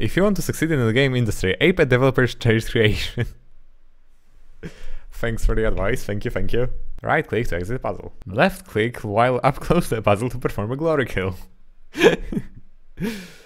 If you want to succeed in the game industry, ape developers chase creation. Thanks for the advice, thank you, thank you. Right click to exit the puzzle. Left click while up close to the puzzle to perform a glory kill.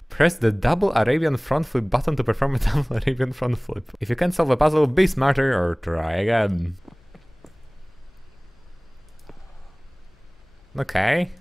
Press the double Arabian front flip button to perform a double Arabian front flip. If you can't solve a puzzle, be smarter or try again. Okay.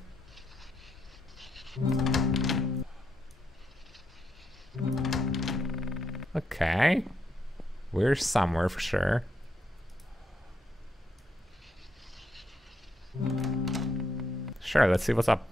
Okay. We're somewhere for sure. Sure, let's see what's up.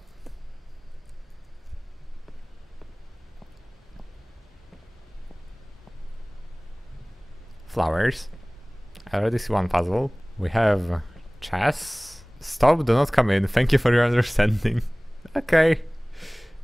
Flowers. I already see one puzzle. We have chess. Stop, do not come in. Thank you for your understanding. okay.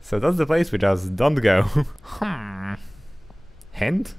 So that's the place we just don't go. hmm. Hint?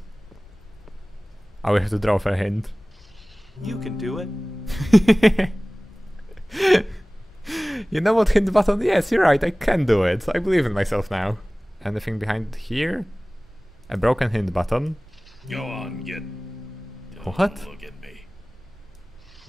Oh, we have to draw for a hint. You can do it. you know what hint button? Yes, you're right, I can do it. I believe in myself now. Anything behind here? A broken hint button. Go on, get. What? Don't look at me.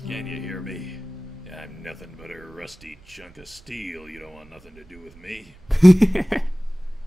Can you hear me? I'm nothing but a rusty chunk of steel. You don't want nothing to do with me.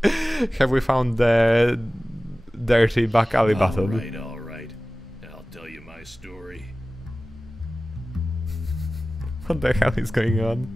Have we found the dirty back alley button? All right, all right. I'll tell you my story. What the hell is going on?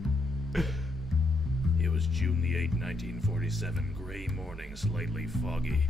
It was June the 8th, 1947, gray morning, slightly foggy.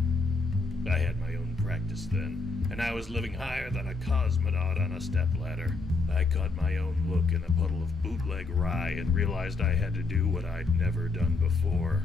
I had my own practice then, and I was living higher than a cosmonaut on a stepladder. I caught my own look in a puddle of bootleg rye and realized I had to do what I'd never done before.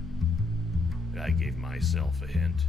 I gave myself a hint.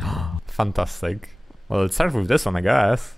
Fantastic. Well, let's start with this one, I guess.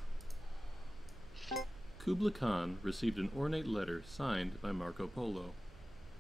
Kubla Khan received an ornate letter signed by Marco Polo.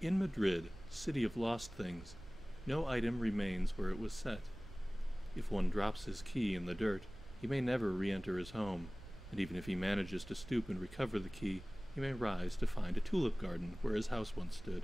In Madrid, city of lost things, no item remains where it was set. If one drops his key in the dirt, he may never re-enter his home, and even if he manages to stoop and recover the key, he may rise to find a tulip garden where his house once stood.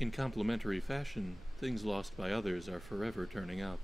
In complementary fashion, things lost by others are forever turning up.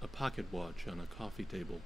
A pocket watch on a coffee table,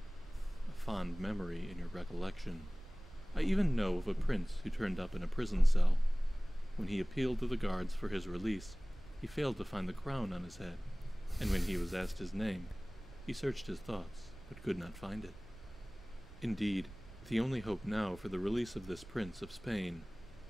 a fond memory in your recollection. I even know of a prince who turned up in a prison cell. When he appealed to the guards for his release, he failed to find the crown on his head, and when he was asked his name, he searched his thoughts, but could not find it. Indeed, the only hope now for the release of this prince of Spain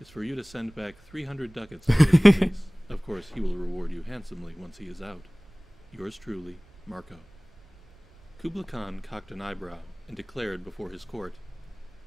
is for you to send back 300 ducats for his release. Of course, he will reward you handsomely once he is out. Yours truly, Marco. Kubla Khan cocked an eyebrow and declared before his court,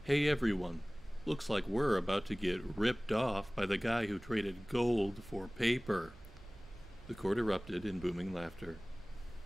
Hey everyone, looks like we're about to get ripped off by the guy who traded gold for paper. The court erupted in booming laughter.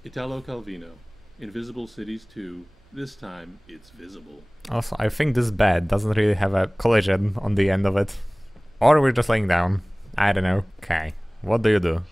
Italo Calvino, Invisible Cities 2, this time it's visible. Also, I think this bed doesn't really have a collision on the end of it. Or we're just laying down. I don't know. Okay, what do you do?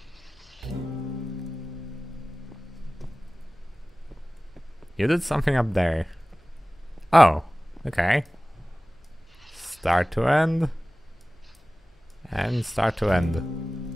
You did something up there. Oh, okay. Start to end. And start to end.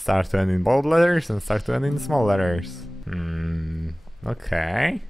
Start to end in bold letters and start to end in small letters. Hmm, okay.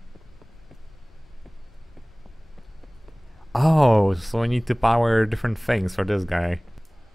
Oh, so we need to power different things for this guy.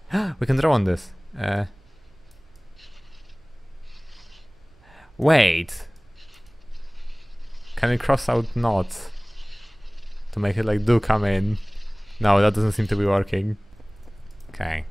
we can draw on this. Uh, wait. Can we cross out not to make it like do come in? No, that doesn't seem to be working. Okay.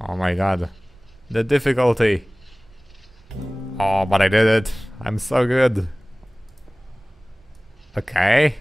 Oh my god. The difficulty. Oh, but I did it. I'm so good. Okay.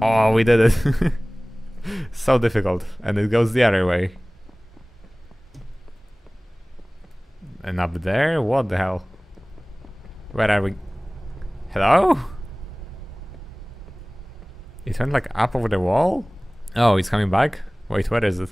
Oh, we did it. so difficult. And it goes the other way. And up there? What the hell? Where are we? Hello? It went like up over the wall? Oh, he's coming back? Wait, where is it?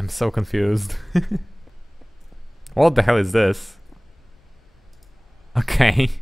I'm so confused. what the hell is this? Okay.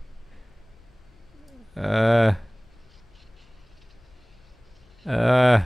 Uh. Uh.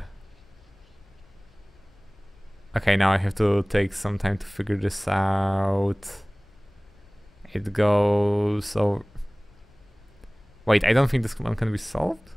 Okay, now I have to take some time to figure this out. It goes so. Wait, I don't think this one can be solved.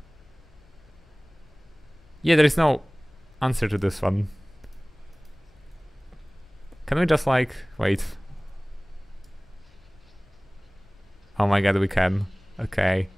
Yeah, there is no answer to this one. Can we just like wait? Oh my god, we can. Okay.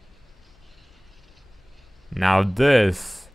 Now this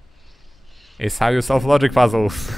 is how you solve logic puzzles.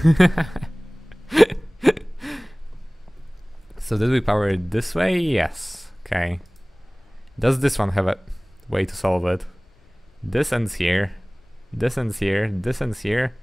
so did we power it this way? Yes. Okay. Does this one have a way to solve it? This ends here. This ends here. This ends here.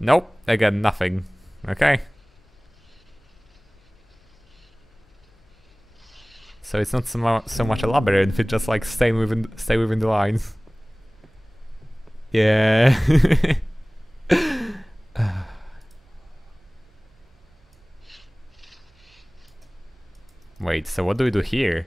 Nope. Again, nothing. Okay. So it's not so, mu so much elaborate, it's just like stay within stay within the lines. Yeah. Wait, so what do we do here?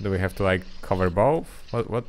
Do we have to like cover both? What what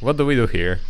what do we do here?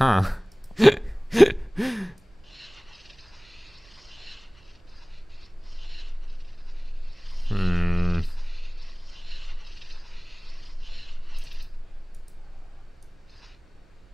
Huh. hmm.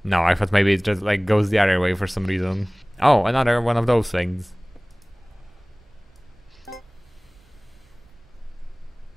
No, I thought maybe it just like goes the other way for some reason. Oh, another one of those things.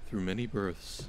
Through many births,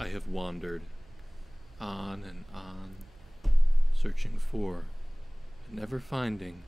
I have wandered on and on, searching for and never finding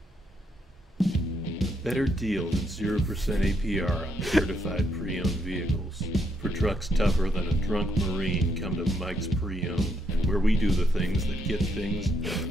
better deal than 0% APR on certified pre-owned vehicles. For trucks tougher than a drunk Marine, come to Mike's Pre-Owned, where we do the things that get things done.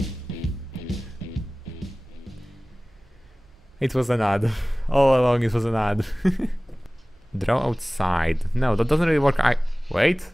It was an ad. All along it was an ad. Draw outside. No, that doesn't really work. I wait.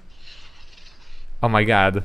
Oh my god.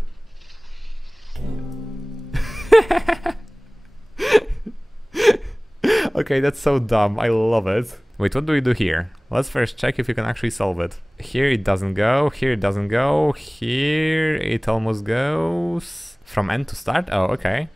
okay, that's so dumb. I love it. Wait, what do we do here? Let's first check if you can actually solve it. Here it doesn't go. Here it doesn't go. Here it almost goes. From end to start? Oh, okay.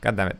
God damn it.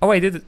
Oh wait, did it?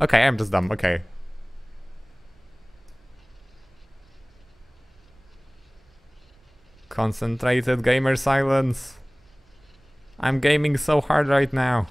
Okay, I'm just dumb. Okay. Concentrated gamer silence. I'm gaming so hard right now.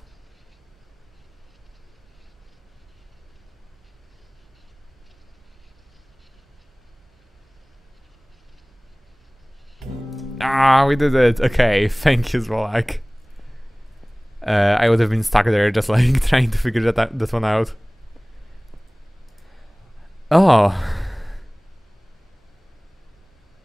Ah, we did it. Okay, thank you, Zwolak. Uh, I would have been stuck there just like trying to figure that, that one out. Oh.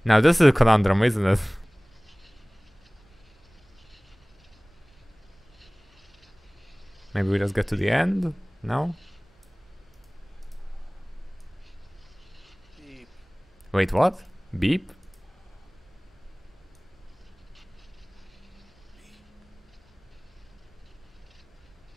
Now this is a conundrum, isn't it? Maybe we just get to the end? No? Beep. Wait, what? Beep?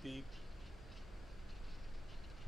Beep.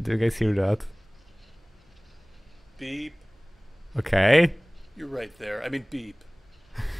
Did you guys hear that? Beep. Okay. You're right there. I mean, beep.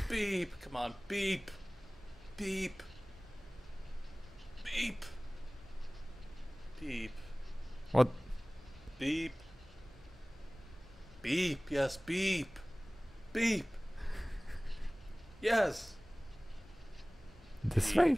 beep. Come on. Beep. Beep. Beep. Beep. What? Beep. Beep. Yes, beep. Beep. Yes. This Beep. way?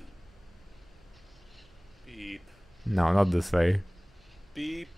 Beep. No, not this way. Beep.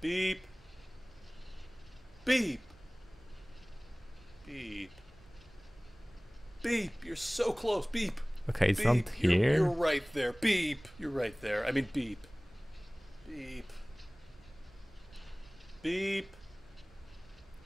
Beep. Beep. Beep. Beep. You're so close. Beep. Okay, it's beep. not You're- here. You're, right there. Beep. You're right there. I mean, beep. Beep. Beep.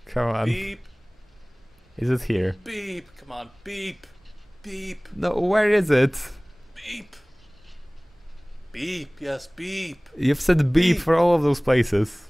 Come on. Beep. Is it here? Beep. Come on. Beep. Beep. No, where is it? Beep. Beep. Yes. Beep. You've said beep, Beep. for all of those places.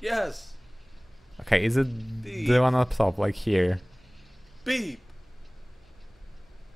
Yes. Okay, is it Beep. the one up top, like here? Beep.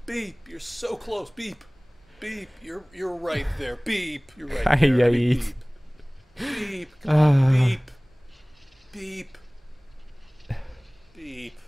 Beep. You're so close. Beep. Beep. You're you're right there. Beep. You're right there. I ay. beep. Beep. Come on. Ah. Beep. Beep. Beep.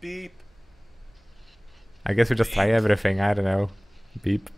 Beep. I guess we just try everything, I don't know. Beep,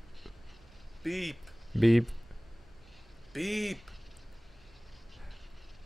Beep. beep. Beep.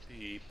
Beep.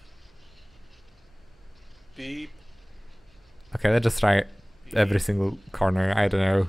Beep. Okay, let's just try every single corner, I don't know.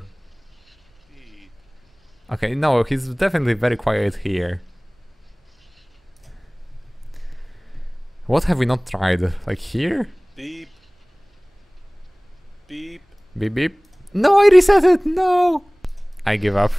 Okay, no, he's definitely very quiet here. What have we not tried? Like here? Beep. Beep. Beep beep. No, I reset it! No! I give up.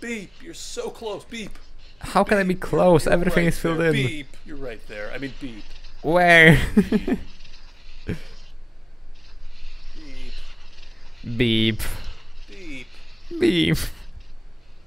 Beep. You're so close. Beep. How can I be close? You're Everything right is filled there. in. Beep. You're right there. I mean, beep. Where? Beep. beep. Beep. Beep.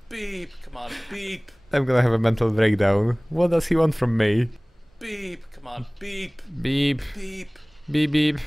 Beep. Come on. Beep. I'm gonna have a mental breakdown. What does he want from me? Beep. Come on. Beep. Beep. Beep. Beep beep.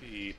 Beep.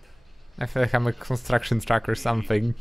I feel like I'm a construction truck or something.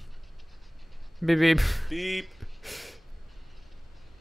Beep beep. Beep.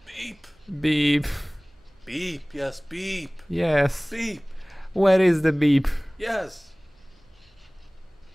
Beep. Beep. Beep. Yes. Beep. Yes. Beep. Where is the beep? Yes.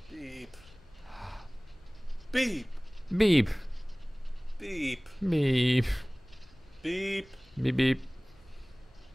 Beep. Beep. Beep. Beep. Beep. Beep. Beep beep.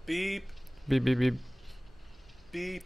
Beep. Beep beep beep. Beep.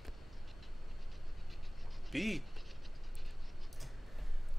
Beep.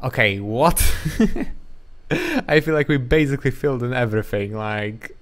Okay, what? I feel like we basically filled in everything, like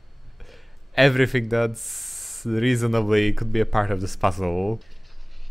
everything that's reasonably could be a part of this puzzle.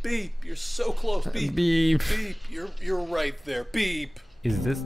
Beep. You're so close. Beep. Beep. Beep. You're you're right there. Beep. Is this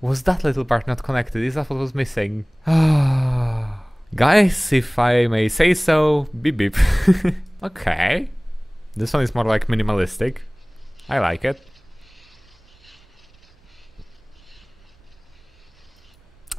Was that little part not connected? Is that what was missing? Guys, if I may say so, beep beep. okay. This one is more like minimalistic. I like it.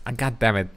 Ah, God damn it.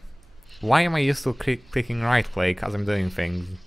Why am I used to click clicking right click as I'm doing things?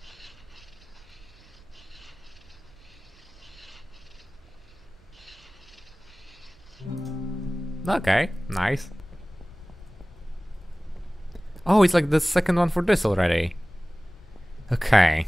Okay, nice. Oh, it's like the second one for this already. Okay.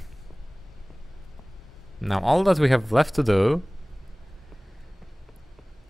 Now all that we have left to do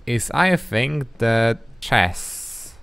is I think the chess.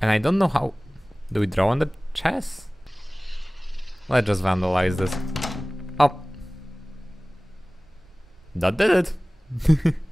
And I don't know how... Do we draw on the chess? Let's just vandalize this. Oh. That did it.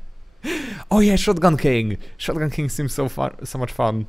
oh yeah, Shotgun King! Shotgun King seems so fun, so much fun.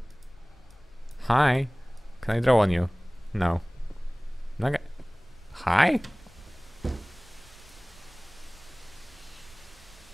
Hi. Can I draw on you? No. Okay. Hi?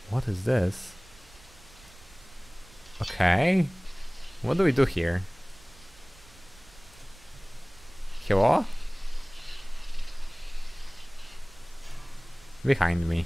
What is this? Okay. What do we do here? Hello? Behind me.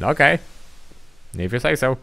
Okay. If you say so.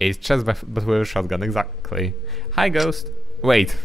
It's just but with a shotgun, exactly. Hi, Ghost. Wait.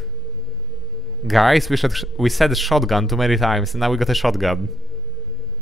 Guys, we should sh we said shotgun too many times, and now we got a shotgun.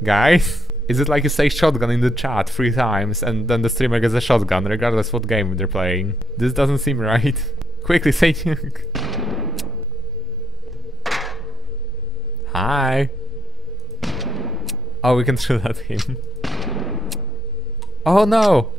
Guys, is it like you say shotgun in the chat three times, and then the streamer gets a shotgun, regardless what game they're playing? This doesn't seem right. Quickly say nuke. Hi. Oh, we can shoot at him. Oh no!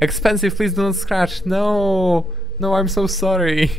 Expensive, please do not scratch. No! No, I'm so sorry.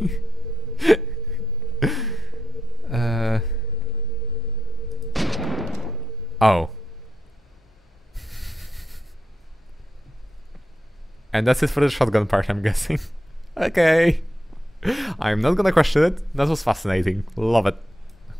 uh. Oh. and that's it for the shotgun part, I'm guessing. okay. I'm not gonna question it. That was fascinating. Love it.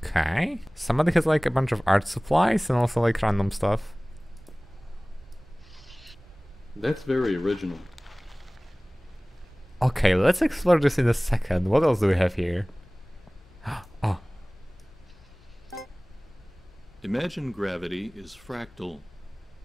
Okay. Somebody has like a bunch of art supplies and also like random stuff. That's very original. Okay, let's explore this in a second. What else do we have here? Oh, Imagine gravity is fractal,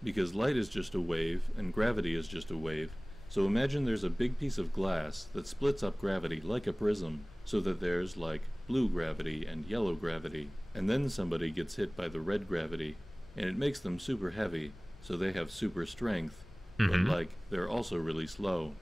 because light is just a wave and gravity is just a wave. So imagine there's a big piece of glass that splits up gravity like a prism, so that there's like blue gravity and yellow gravity. And then somebody gets hit by the red gravity, and it makes them super heavy, so they have super strength, Mhm. but like they're also really slow.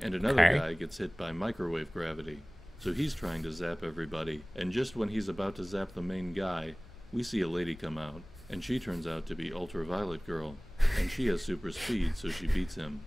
And another Okay. guy gets hit by microwave gravity. So he's trying to zap everybody. And just when he's about to zap the main guy, we see a lady come out. And she turns out to be Ultraviolet Girl. And she has super speed, so she beats him.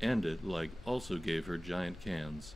And it, like, also gave her giant cans.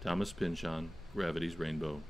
Thomas Pynchon, Gravity's Rainbow.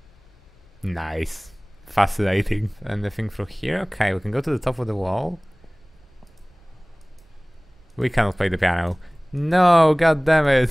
Nice. Fascinating. Anything through here? Okay, we can go to the top of the wall. We cannot play the piano. No, god damn it.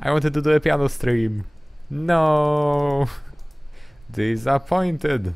I wanted to do a piano stream. No. Disappointed.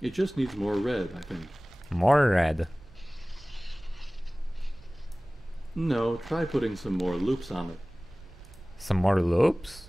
It just needs more red, I think. More red. No, try putting some more loops on it. Some more loops?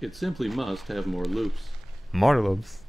It simply must have more loops. More loops.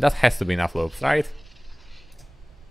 That has to be enough loops, right?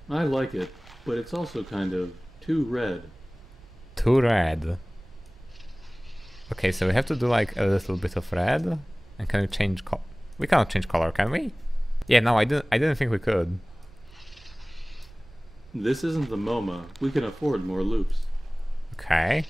I like it, but it's also kind of too red. Too red. Okay, so we have to do like a little bit of red. And can we change color? We cannot change color, can we? Yeah, no, I didn't. I didn't think we could. This isn't the MoMA. We can afford more loops. Okay.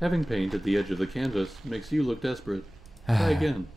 Having paint at the edge of the canvas makes you look desperate. Try again.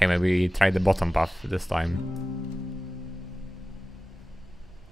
Okay, maybe try the bottom path this time.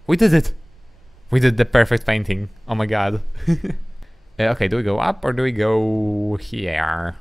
We did it! We did the perfect painting. Oh my god. Uh, okay, do we go up or do we go here?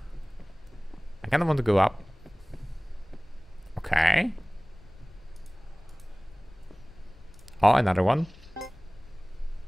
I kind of want to go up. Okay. Oh, another one.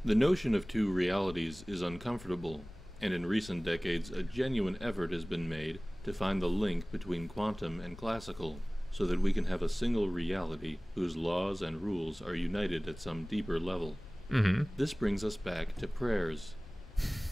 The notion of two realities is uncomfortable, and in recent decades a genuine effort has been made to find the link between quantum and classical so that we can have a single reality whose laws and rules are united at some deeper level. Mm-hmm. This brings us back to prayers.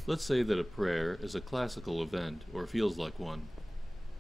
Let's say that a prayer is a classical event or feels like one.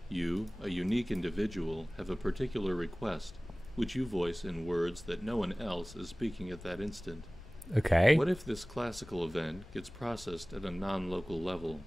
You, a unique individual, have a particular request, which you voice in words that no one else is speaking at that instant. Okay. What if this classical event gets processed at a non local level?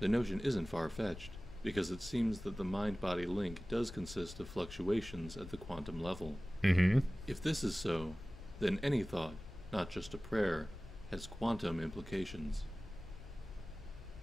The notion isn't far fetched, because it seems that the mind body link does consist of fluctuations at the quantum level. Mm-hmm. If this is so, then any thought, not just a prayer, has quantum implications.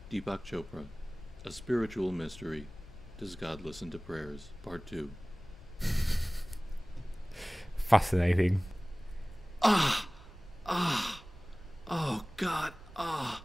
Deepak Chopra, A Spiritual Mystery. Does God Listen to Prayers? Part 2. Fascinating. Ah! Ah! Oh, God. Ah!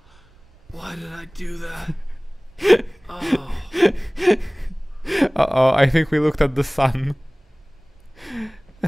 Why did I do that? Oh. Uh-oh, I think we looked at the sun.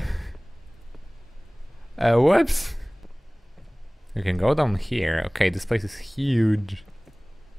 uh, whoops. We can go down here. Okay, this place is huge.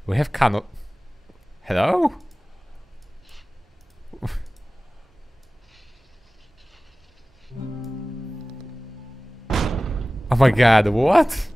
We have cano... Hello? oh my god, what?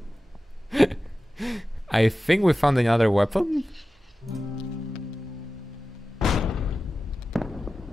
I think we found another weapon?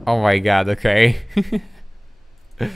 Oh my god, okay.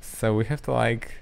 so we have to like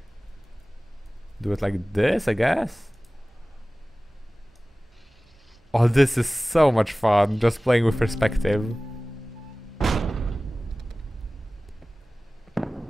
do it like this, I guess. Oh, this is so much fun, just playing with perspective.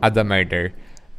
Adamerder.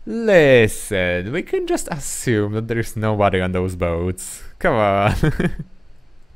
Listen, we can just assume that there's nobody on those boats. Come on.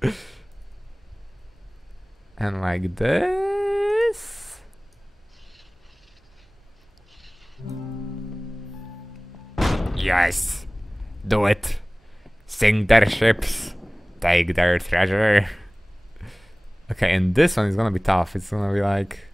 and like this. Yes, do it. Sink their ships, take their treasure. Okay, and this one is gonna be tough. It's gonna be like,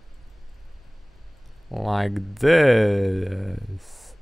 like this.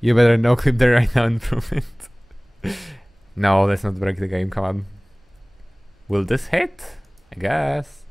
You better no clip there right now and prove it. no, let's not break the game. Come on. Will this hit? I guess.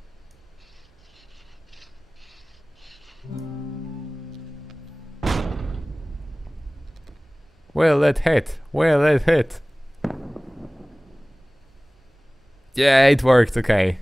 Will it hit? Will it hit? Yeah, it worked, okay.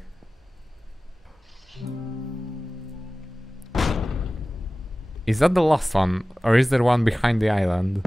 Is that the last one? Or is there one behind the island?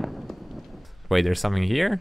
Wait, there's something here?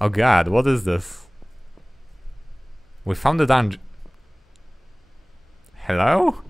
Oh god, what is this? We found the dungeon. Hello?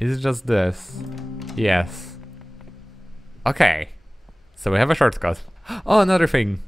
Is it just this? Yes. Okay. So we have a shortcut. Oh, another thing.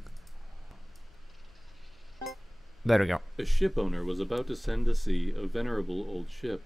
There we go. A ship owner was about to send to sea a venerable old ship.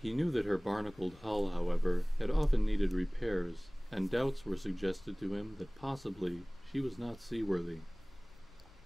He knew that her barnacled hull, however, had often needed repairs, and doubts were suggested to him that possibly she was not seaworthy.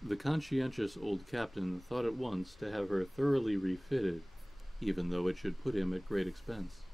The conscientious old captain thought at once to have her thoroughly refitted, even though it should put him at great expense.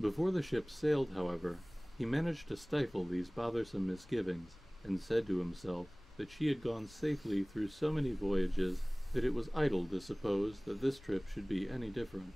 Before the ship sailed, however, he managed to stifle these bothersome misgivings, and said to himself that she had gone safely through so many voyages that it was idle to suppose that this trip should be any different.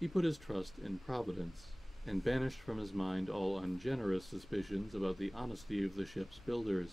He put his trust in Providence, and banished from his mind all ungenerous suspicions about the honesty of the ship's builders,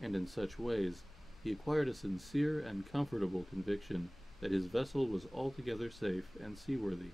and in such ways he acquired a sincere and comfortable conviction that his vessel was altogether safe and seaworthy.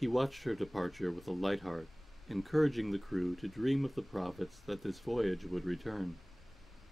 He watched her departure with a light heart, encouraging the crew to dream of the profits that this voyage would return.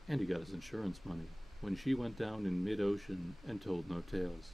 And he got his insurance money when she went down in mid-ocean and told no tales.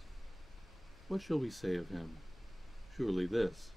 What shall we say of him? Surely this,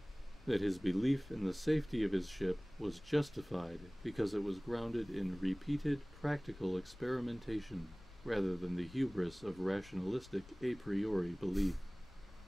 that his belief in the safety of his ship was justified because it was grounded in repeated practical experimentation rather than the hubris of rationalistic a priori belief.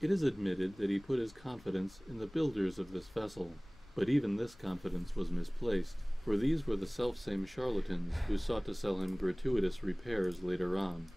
It is admitted that he put his confidence in the builders of this vessel, but even this confidence was misplaced, for these were the selfsame charlatans who sought to sell him gratuitous repairs later on,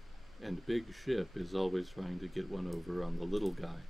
and Big Ship is always trying to get one over on the little guy.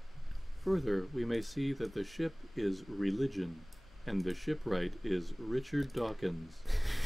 Further, we may see that the ship is religion, and the shipwright is Richard Dawkins.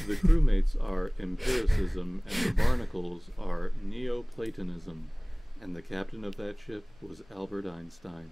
The crewmates are empiricism, and the barnacles are Neoplatonism, and the captain of that ship was Albert Einstein.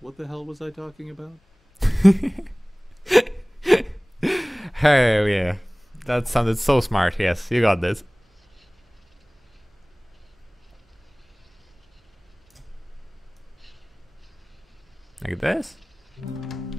What the hell was I talking about? Hell yeah. That sounded so smart. Yes, you got this. Like this?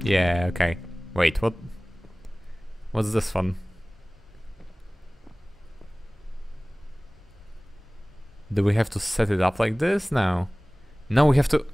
Yeah, okay. Wait, what? What's this one? Do we have to set it up like this? now? No, we have to...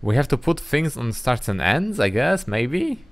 We have to put things on starts and ends, I guess, maybe?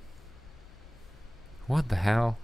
What the hell?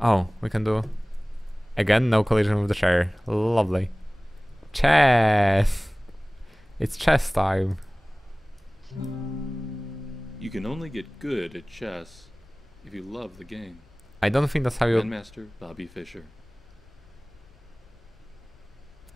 Oh, we can do... Again, no collision with the chair. Lovely. Chess! It's chess time. You can only get good at chess if you love the game. I don't think that's how you... Grandmaster Bobby Fischer.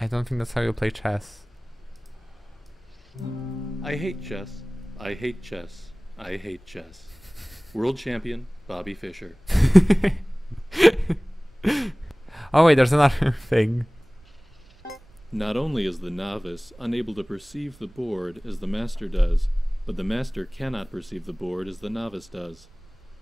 I don't think that's how you play chess. I hate chess. I hate chess. I hate chess. World champion Bobby Fischer. oh wait, there's another thing. Not only is the novice unable to perceive the board as the master does, but the master cannot perceive the board as the novice does.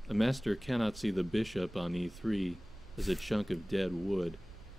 A master cannot see the bishop on e3 as a chunk of dead wood,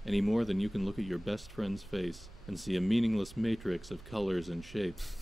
any more than you can look at your best friend's face and see a meaningless matrix of colors and shapes.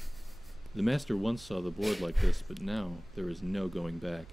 The master once saw the board like this, but now there is no going back.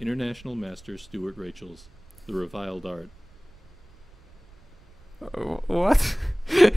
International Master Stuart Rachels, The Reviled Art. Uh, what?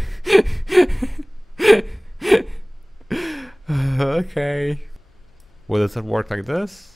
okay. Will it work like this?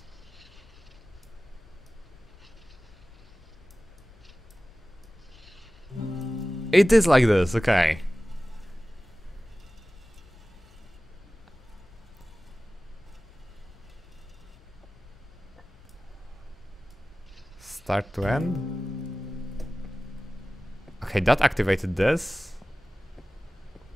It is like this, okay. Start to end. Okay, that activated this.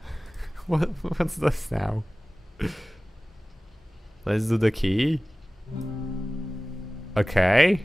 what what's this now? Let's do the key. Okay.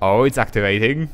Oh, it's activating.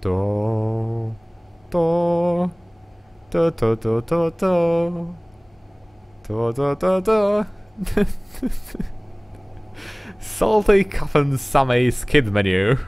Do, do, do, do, do, do, do, do, do, do, do. Salty Coffin Sammy's Kid menu.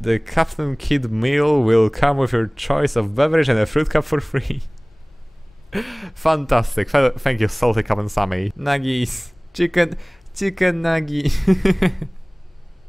The Captain Kid meal will come with your choice of beverage and a fruit cup for free. Fantastic. Thank you, Salty Coffin Sammy. Nuggies. Chicken. Chicken nugget.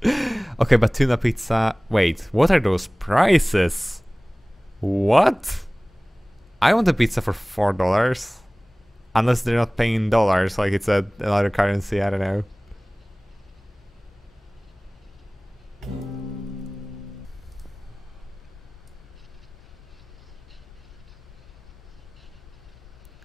okay, but tuna pizza. Wait, what are those prices? What? I want a pizza for four dollars. Unless they're not paying dollars, like it's a, another currency, I don't know.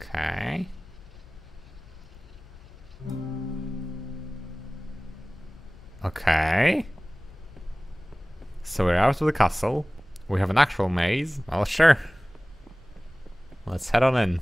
Okay. Okay. So we're out of the castle. We have an actual maze. Well, sure. Let's head on in.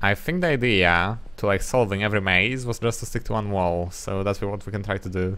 I think the idea to like solving every maze was just to stick to one wall, so that's what we can try to do.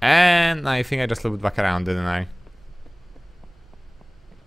And I think I just looped back around, didn't I?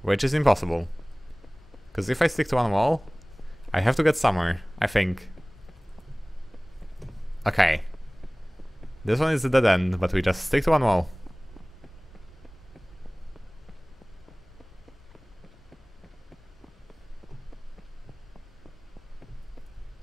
Which is impossible. Because if I stick to one wall, I have to get somewhere, I think. Okay. This one is a dead end, but we just stick to one wall.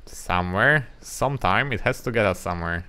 Somewhere, sometime, it has to get us somewhere.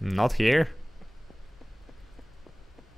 Not here.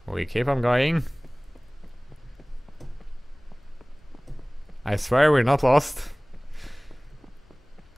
We keep on going. I swear we're not lost.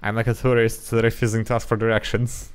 I'm like a tourist refusing to ask for directions.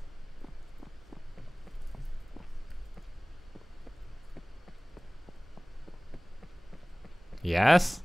Yes?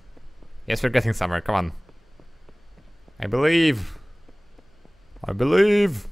Yes, we're getting somewhere, come on. I believe. I believe.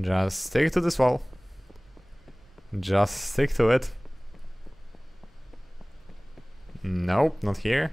Just stick to this wall. Just stick to it. Nope, not here.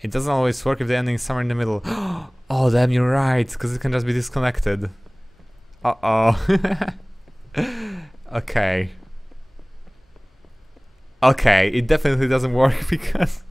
It doesn't always work if the ending is somewhere in the middle. oh damn, you're right, because it can just be disconnected. Uh-oh. okay. Okay, it definitely doesn't work because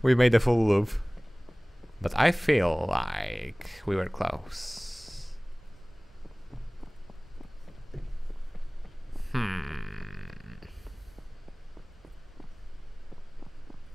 we made a full loop. But I feel like we were close. Hmm.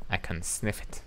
I can sniff it.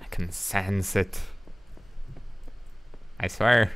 I can sense it. I swear,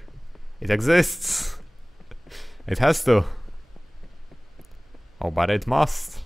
it exists. It has to. Oh, but it must.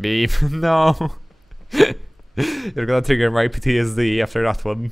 Beep, no. You're gonna trigger my PTSD after that one.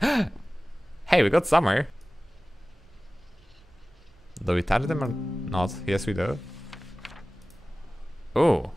hey, we got summer. Do we touch them or not? Yes, we do. Oh.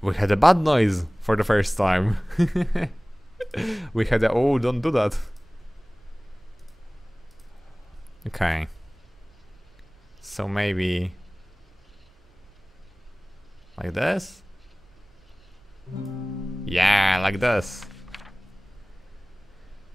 we had a bad noise for the first time. we had a oh, don't do that. Okay. So maybe like this? Yeah, like this.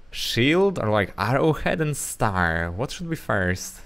Shield or like arrowhead and star? What should be first?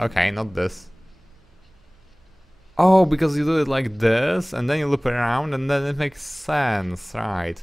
Okay, not this. Oh, because you do it like this, and then you loop around, and then it makes sense, right.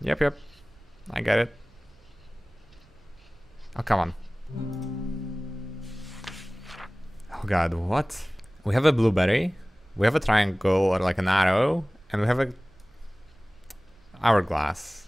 Yep, yep. I get it. Oh, come on. Oh god, what? We have a blueberry, we have a triangle or like an arrow, and we have a hourglass.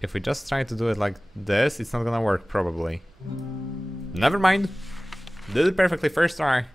If we just try to do it like this, it's not gonna work, probably. Never mind. Did it perfectly first try.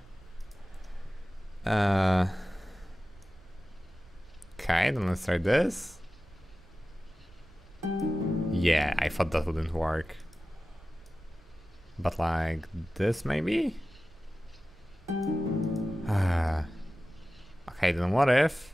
Uh, okay, then let's try this. Yeah, I thought that wouldn't work. But like this maybe? Uh, okay, then what if...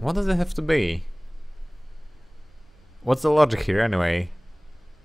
What does it have to be? What's the logic here anyway?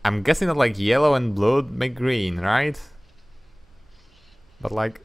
I'm guessing that like yellow and blue make green, right? But like...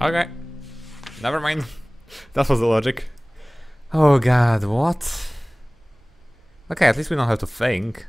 Okay. Never mind. that was the logic. Oh god, what? Okay, at least we know how to think.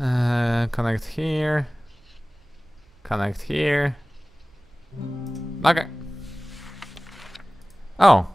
Uh, connect here. Connect here. Okay. Oh.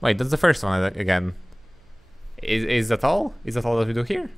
Wait, that's the first one again. Is, is that all? Is that all that we do here?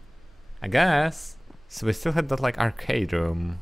I guess. So we still had that like arcade room.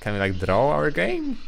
Can we like draw our game?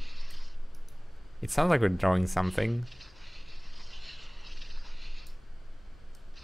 It sounds like we're drawing something.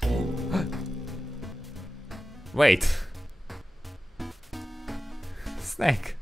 Wait. Snake.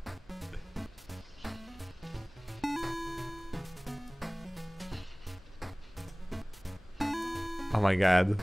Oh my god.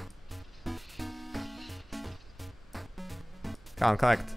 On, collect.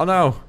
Oh no!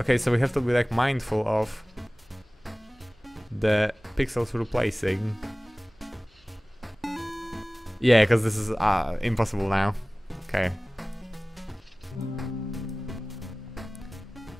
Okay, so we have to be like mindful of the pixels replacing. Yeah, because this is uh, impossible now. Okay.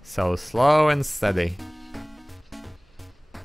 So slow and steady.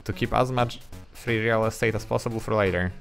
To keep as much free real estate as possible for later.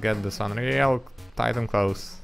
Get this one real tight and close.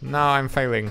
No, I'm failing.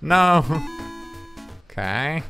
No! okay.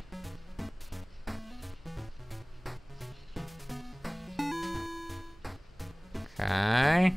Okay.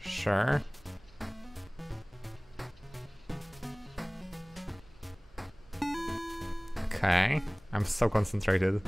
Sure. Okay. I'm so concentrated.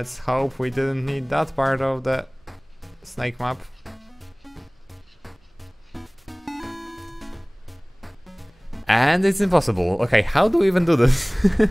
Let's hope we didn't need that part of the snake map. And it's impossible. Okay, how do we even do this?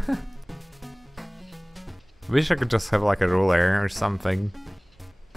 Wish I could just have like a ruler or something.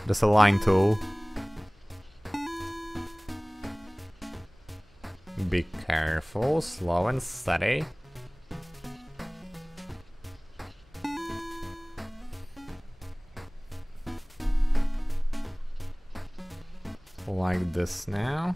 Just a line tool. Be careful, slow and steady. Like this now.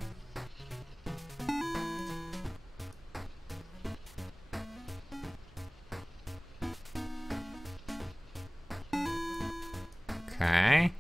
Okay.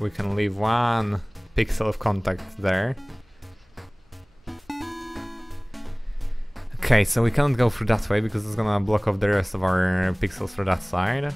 We can leave one pixel of contact there. Okay, so we can't go through that way because it's gonna block off the rest of our pixels for that side.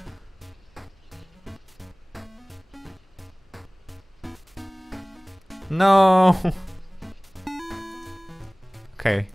No! okay.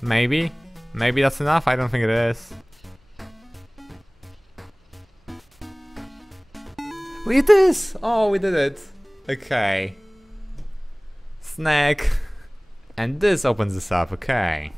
Maybe? Maybe that's enough? I don't think it is. We did this! Oh, we did it. Okay. Snack. And this opens this up, okay.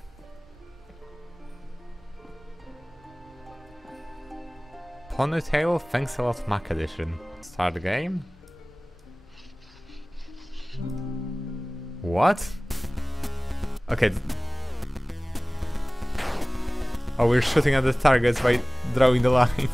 Ponytail Thanks a Lot Mac Edition. Start the game. What? Okay. Oh, we're shooting at the targets by drawing the lines.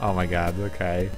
oh my god, okay.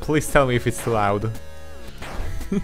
Please tell me if it's loud.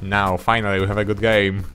now, finally, we have a good game.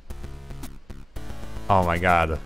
Oh my god.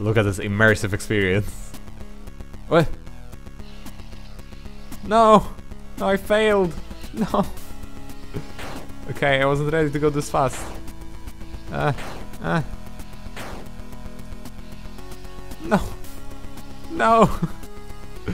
Look at this immersive experience. What? No! No, I failed! No! okay, I wasn't ready to go this fast. Uh, uh. No! No!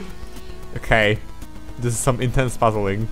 okay. This is some intense puzzling.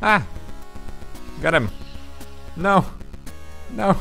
Ah! Got him! No! No!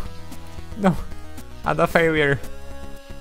No! Ada failure!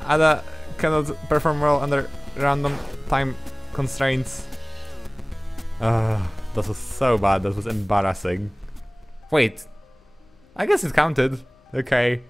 Ada cannot perform well under random time constraints. Ah, that was so bad, that was embarrassing. Wait, I guess it counted. Okay.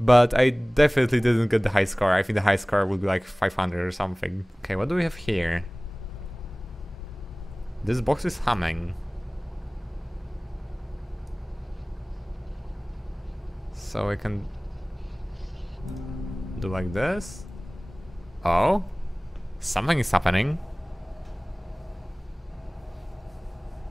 But I definitely didn't get the high score. I think the high score would be like 500 or something. Okay, what do we have here? This box is humming. So I can do like this. Oh, something is happening.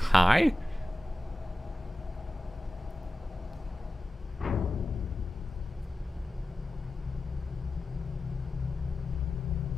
Hi?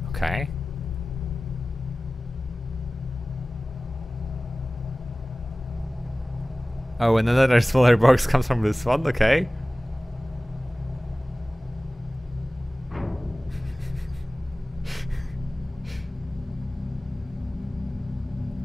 Okay. Oh, and another smaller box comes from this one, okay.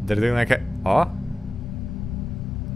They're doing like a... Oh?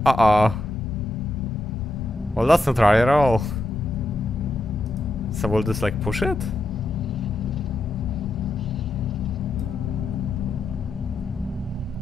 Uh-oh. Well, that's not right at all. So we'll just like push it?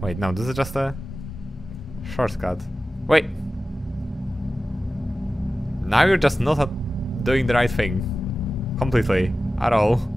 Wait, no, this is just a shortcut. Wait! Now you're just not doing the right thing. Completely. At all.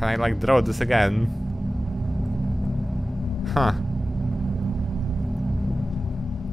Can I like draw this again? Huh.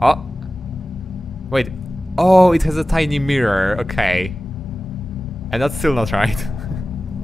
Oh! Wait. Oh, it has a tiny mirror. Okay. And that's still not right.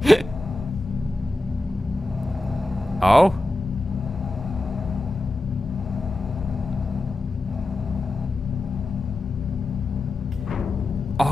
oh?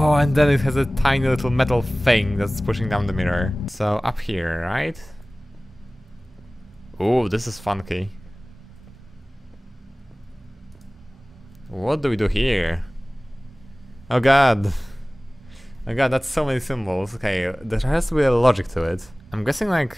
Oh, and then it has a tiny little metal thing that's pushing down the mirror. So up here, right? Oh, this is funky. What do we do here? Oh god. Oh god, that's so many symbols. Okay, there has to be a logic to it. I'm guessing like...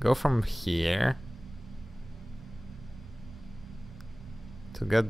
Go from here... To get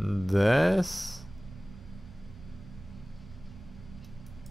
this.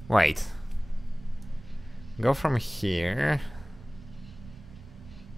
Wait. Go from here.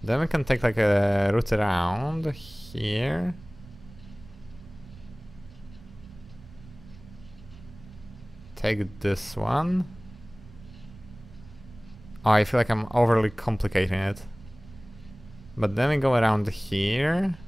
Then we can take like a route around here. Take this one. Oh, I feel like I'm overly complicating it. But then we go around here.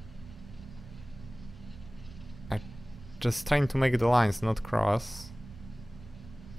Just trying to make the lines not cross.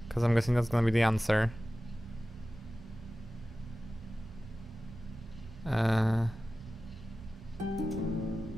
Because I'm guessing that's gonna be the answer. Uh,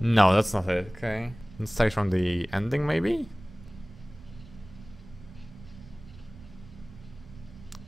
no, that's not it, okay. Let's start from the ending, maybe?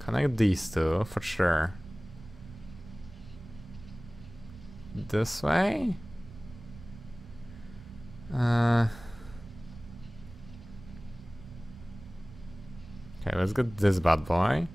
Connect these two, for sure. This way? Uh... Okay, let's get this bad boy.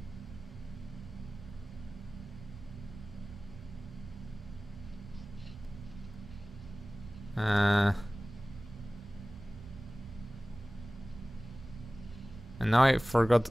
Uh, and now I forgot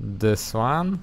this one.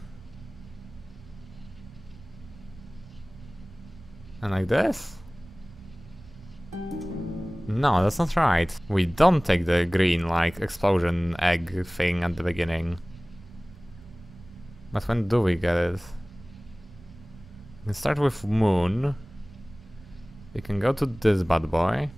And like this. No, that's not right. We don't take the green, like, explosion egg thing at the beginning. But when do we get it? We can start with moon. We can go to this bad boy.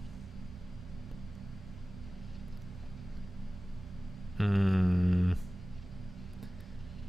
Hmm.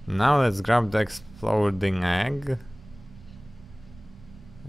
Now let's grab the exploding egg.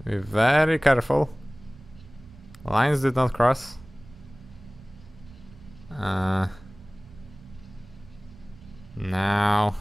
Be very careful. Lines did not cross. Uh, now.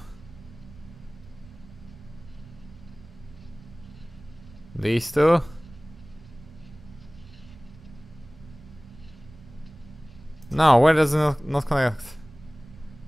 These two. No, where does it not, not connect?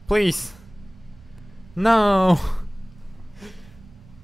Please. No.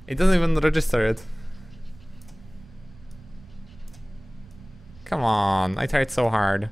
It doesn't even register it. Come on, I tried so hard.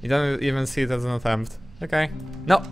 You don't even see it as an attempt. Okay. No!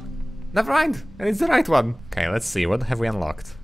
Never mind, and it's the right one. Okay, let's see, what have we unlocked?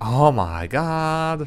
Oh my god.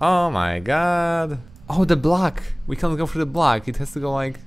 Oh my god. Oh, the block. We can't go through the block. It has to go like...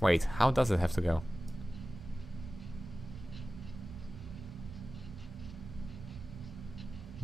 Wait, how does it have to go?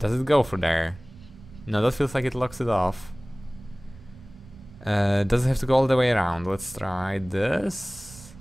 Does it go through there? No, that feels like it locks it off. Uh, does it have to go all the way around? Let's try this.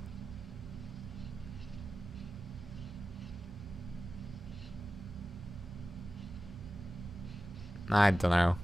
I don't know.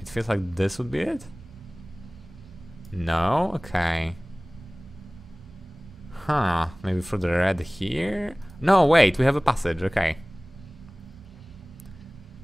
It feels like this would be it? No? Okay. Huh, maybe for the red here? No, wait, we have a passage, okay.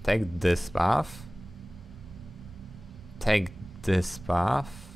Take this path. Take this path.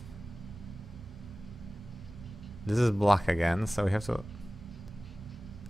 This is black again, so we have to...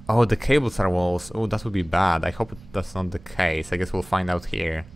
Oh, the cables are walls. Oh, that would be bad. I hope that's not the case. I guess we'll find out here.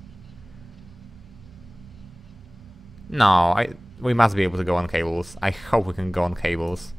No, I we must be able to go on cables. I hope we can go on cables.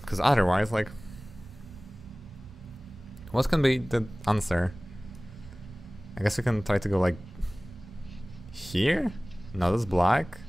Because otherwise, like... What can be the answer? I guess we can try to go like... Here? No, that's black.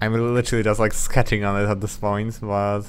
I'm literally just like sketching on it at this point, but...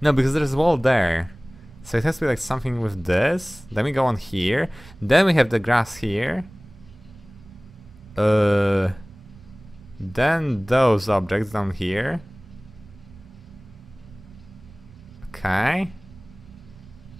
No, because there's a wall there. So it has to be like something with this. Then we go on here. Then we have the grass here. Uh... Then those objects down here. Okay.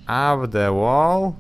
Up the wall.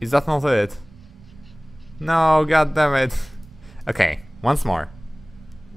Is that not it? No, god damn it. Okay, once more.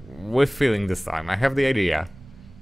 With feeling this time, I have the idea.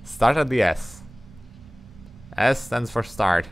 Start at the S. S stands for start.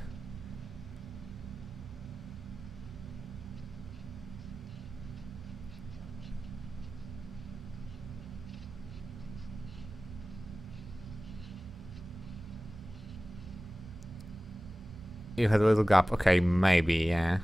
You had a little gap. Okay, maybe, yeah.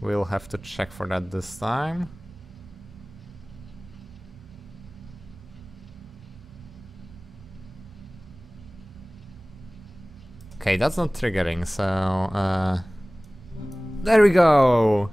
We'll have to check for that this time. Okay, that's not triggering, so... Uh, there we go!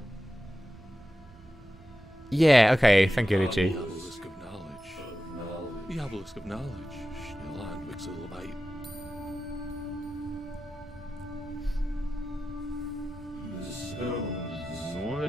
Yeah, okay, thank you, Richie. The obelisk of knowledge. The obelisk of knowledge.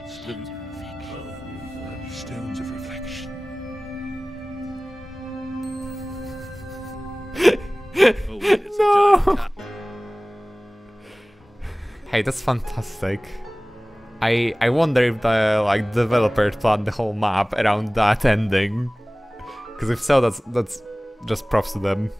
What's the stones of reflection? oh wait, No. a giant top. Hey, that's fantastic. I I wonder if the like developers planned the whole map around that ending. Because if so, that's that's just props to them.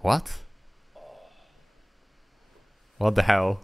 What? What the hell?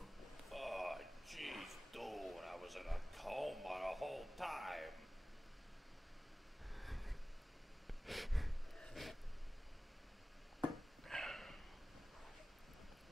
Oh, jeez, dude, I was in a coma the whole time.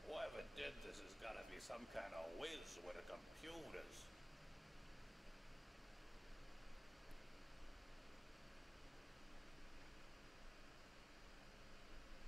Whoever did this has got to be some kind of whiz with the computers.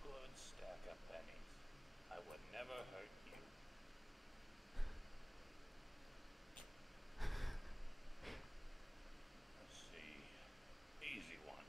Good stack of pennies. I would never hurt you. Let's see. Easy one.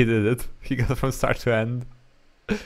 He did it. He got from start to end.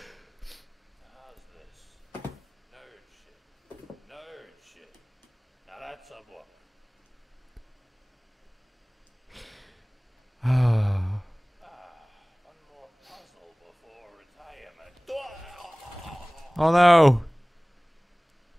Oh no!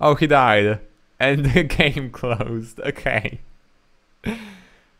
Oh, he died. And the game closed. Okay.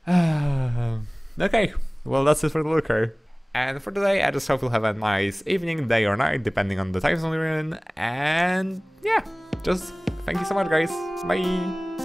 Okay, well that's it for the looker. And for today, I just hope you'll have a nice evening, day or night, depending on the time zone you're in. And yeah, just Thank you so much, guys. Bye.